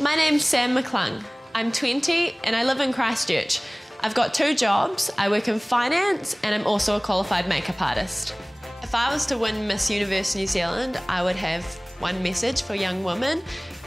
My name's Sam McClung. I'm 20 and I live in Christchurch. I've got two jobs. I work in finance and I'm also a qualified makeup artist. If I was to win Miss Universe New Zealand, I would have one message for young women.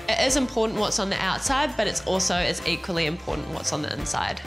It is important what's on the outside, but it's also as equally important what's on the inside.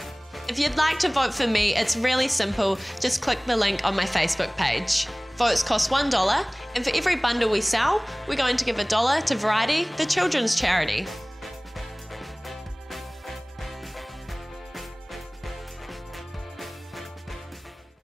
If you'd like to vote for me, it's really simple. Just click the link on my Facebook page. Votes cost $1, and for every bundle we sell, we're going to give a dollar to Variety, the children's charity.